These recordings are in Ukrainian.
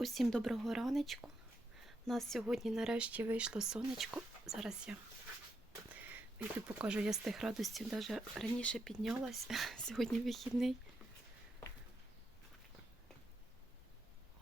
Усім доброго раночку. У нас сьогодні нарешті вийшло сонечко. Зараз я вийду покажу, я з тих радостів навіть раніше піднялась. Сьогодні вихідний.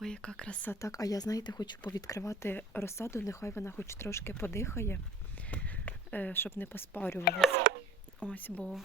Ой, яка краса. Так, а я, знаєте, хочу повідкривати розсаду, нехай вона хоч трошки подихає, е, щоб не поспарювалася. Ось, бо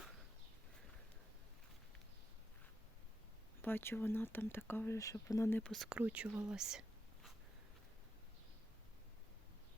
бачу, вона там така вже, щоб вона не поскручувалась.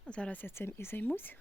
Зараз я цим і займусь.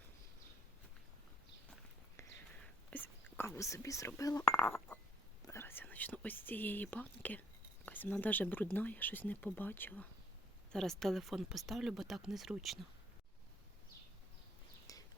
Ось каву собі зробила. Зараз я почну ось з цієї банки. Якась вона навіть брудна, я щось не побачила. Зараз телефон поставлю, бо так незручно.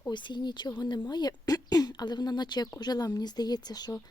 Ось їй нічого немає, але вона наче як ожила. Мені здається, що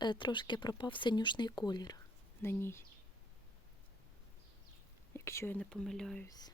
е, трошки пропав синюшний колір на ній. Якщо я не помиляюсь.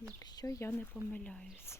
Якщо я не помиляюсь.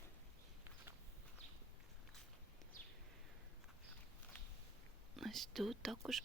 Ось тут також.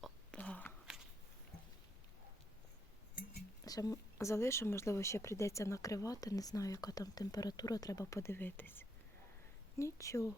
Опа. Ще залишу, можливо, ще прийдеться накривати. Не знаю, яка там температура, треба подивитись. Нічого.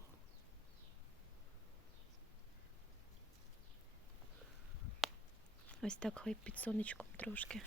Ось так хай під сонечком трошки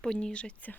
поніжиться.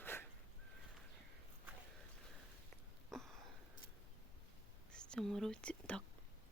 В цьому році так,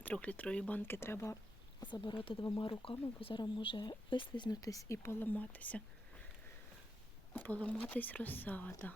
трьохлітрові банки треба забирати двома руками, бо зараз може вислизнутись і поламатися. Поламатись розсада.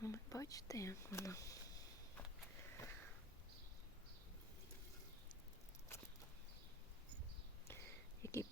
Ну, бачите, як вона?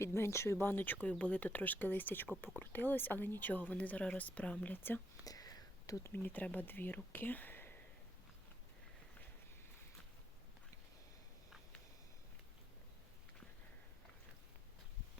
Під меншою баночкою були, то трошки листячко покрутилось, але нічого, вони зараз розправляться. Тут мені треба дві руки.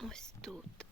Ось тут.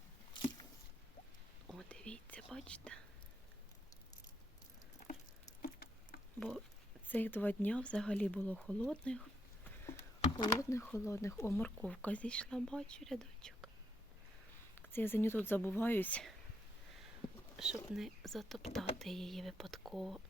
О, дивіться, бачите? Бо цих два дня взагалі було холодних. Холодних, холодних. О, морковка зійшла, бачу рядочок. Це я за нього тут забуваюсь, щоб не затоптати її випадково.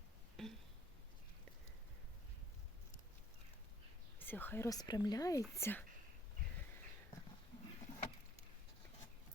Все, хай розпрямляється.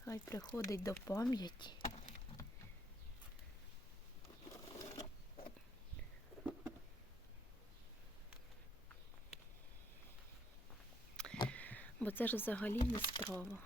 Хай приходить до пам'яті. Бо це ж взагалі не справа.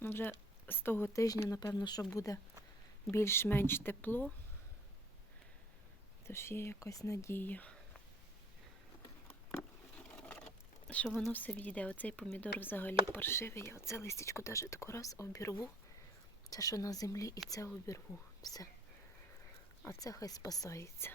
Ну, вже з того тижня, напевно, що буде більш-менш тепло. Тож є якась надія. Що воно все війде. Оцей помідор взагалі паршивий. Я оце листячко навіть таку раз обірву. Це що на землі і це обірву. Все. А це хай спасається.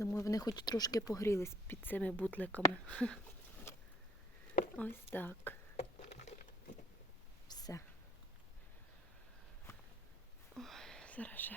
Думаю, вони хоч трошки погрілись під цими бутликами. Ось так. Все. Ой, зараз ще.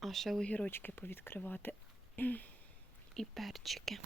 А ще огірочки повідкривати. І перчики.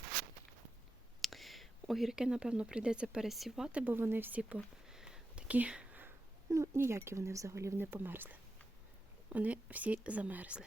Огірки, напевно, прийдеться пересівати, бо вони всі по такі, ну, ніякі вони взагалі вони померзли. Вони всі замерзли.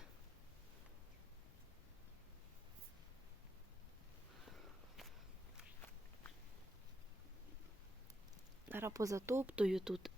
Зараз позатоптую тут.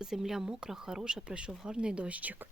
Земля мокра, хороша, прийшов гарний дощик.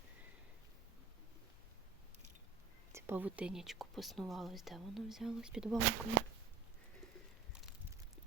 Це павутинячко поснувалось, де воно взялось під банкою.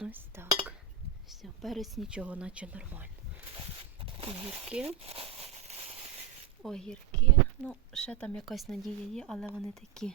Ось так. Все, перець нічого, наче нормально. Огірки. Огірки. Ну, ще там якась надія є, але вони такі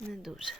не дуже.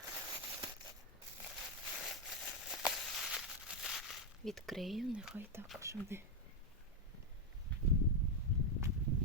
Відкрию, нехай також вони.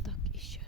Так, і ще.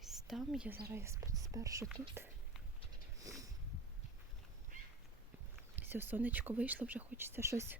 Ось там я зараз спершу тут. Все, сонечко вийшло, вже хочеться щось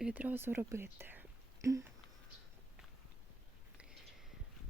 відразу робити.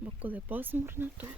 Бо коли пасмурно, то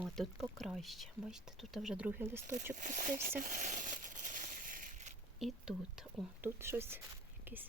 О, тут покраще. Бачите, тут вже другий листочок пустився. І тут. О, тут щось, якийсь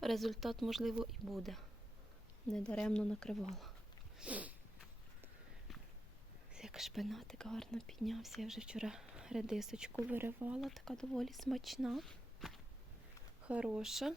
результат, можливо, і буде. Недаремно накривала. Як шпинатик гарно піднявся. Я вже вчора редисочку виривала, така доволі смачна. Хороша.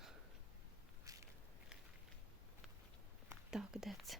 Так, де це?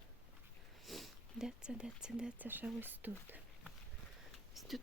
Де це, де це, де це? Ще ось тут. Ось тут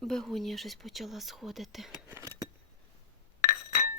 бегонія щось почала сходити.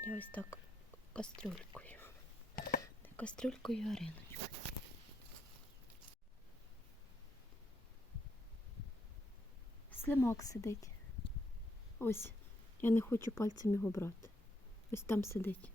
Я ось так кастрюлькою. Не кастрюлькою, а риночкою. Слимак сидить. Ось. Я не хочу пальцем його брати. Ось там сидить.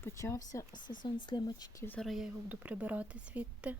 Почався сезон слимачків. Зараз я його буду прибирати звідти.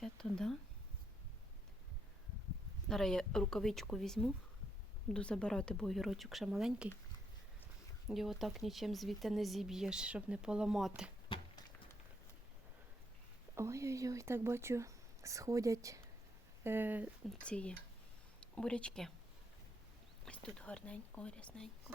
Це туди. Зараз я рукавичку візьму. Буду забирати, бо огірочок ще маленький. Його так нічим звідти не зіб'єш, щоб не поламати. Ой-ой-ой, так бачу, сходять е, ці бурячки. Ось тут гарненько, рясненько.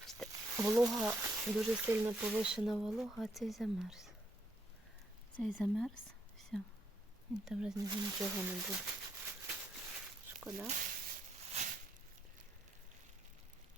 Бачите, Волога, дуже сильно повишена волога, а цей замерз. Цей замерз, все. Він там вже з нього нічого не буде. Шкода.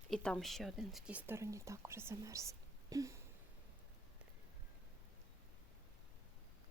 І там ще один в тій стороні також замерз.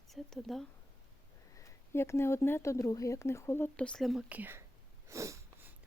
Це туди. Як не одне, то друге. Як не холод, то слимаки.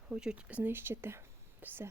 Хочуть знищити все.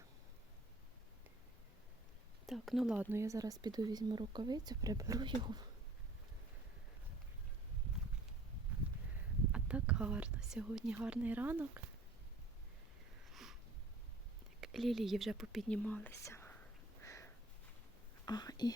Так, ну ладно, я зараз піду візьму рукавицю, приберу його. А так гарно. Сьогодні гарний ранок. Так, лілії вже попіднімалися. А, і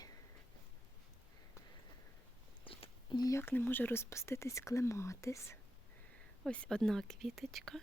тут ніяк не може розпуститись клематис. Ось одна квіточка.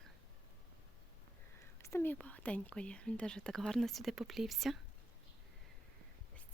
Ось там їх багатенько є. Він теж так гарно сюди поплівся.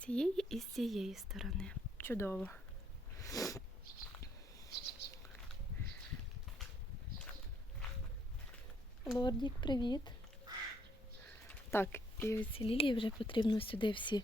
Цієї і з цієї сторони. Чудово. Лордік, привіт. Так, і ці лілії вже потрібно сюди всі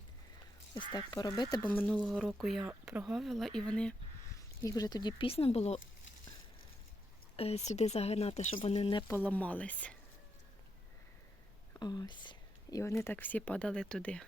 ось так поробити, бо минулого року я прогавила і вони їх вже тоді пізно було е, сюди загинати, щоб вони не поламались. Ось. І вони так всі падали туди.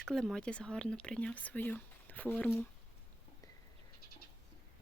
Склематіс гарно прийняв свою форму.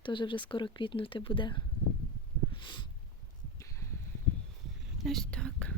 Теж вже скоро квітнути буде. Ось так.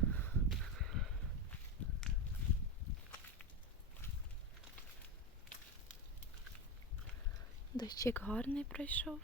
Дощик гарний пройшов.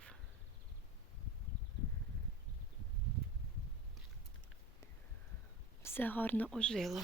Все гарно ожило.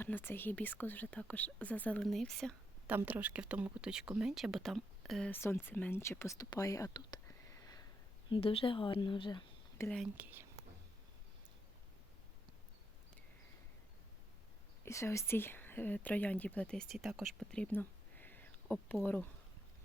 Гарно цей гібіскус вже також зазеленився. Там трошки в тому куточку менше, бо там е, сонце менше поступає, а тут дуже гарно вже біленький. І ще ось цій е, троянді плетистій також потрібно опору.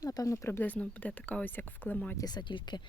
Напевно, приблизно буде така ось, як в клематіса, тільки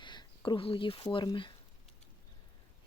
круглої форми.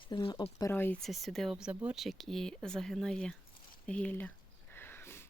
Вона опирається сюди об заборчик і загинає гілля.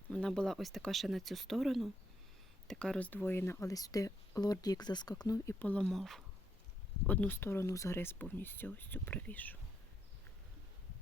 Вона була ось така ще на цю сторону, така роздвоєна, але сюди лордік заскакнув і поламав. Одну сторону згриз повністю ось цю правішу.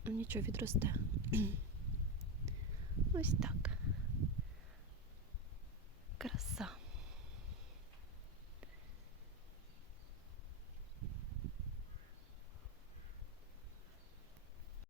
Ну, Нічого відросте. Ось так.